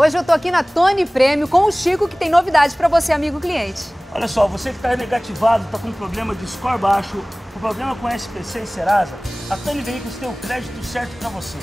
Hoje eu tô aqui na Tony Prêmio com o Chico, que tem novidade para você, amigo cliente. Olha só, você que está negativado, está com problema de score baixo, com problema com SPC e Serasa, a Tony Veículos tem o crédito certo para você.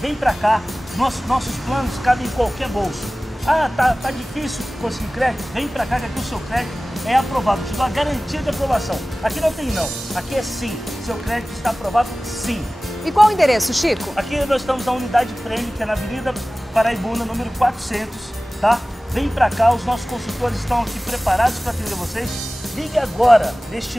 Vem para cá, nossos, nossos planos cabem em qualquer bolso. Ah, tá, tá difícil conseguir crédito? Vem para cá que aqui o seu crédito é aprovado. Te dou a garantia de aprovação. Aqui não tem não, aqui é sim. Seu crédito está aprovado sim. E qual o endereço, Chico? Aqui nós estamos na unidade prêmio, que é na Avenida Paraibuna, número 400, tá? Vem pra cá, os nossos consultores estão aqui preparados para atender vocês. Ligue agora neste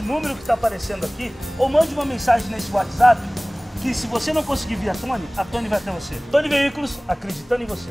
número que está aparecendo aqui ou mande uma mensagem nesse WhatsApp que se você não conseguir vir a Tony, a Tony vai até você. Tony Veículos, acreditando em você.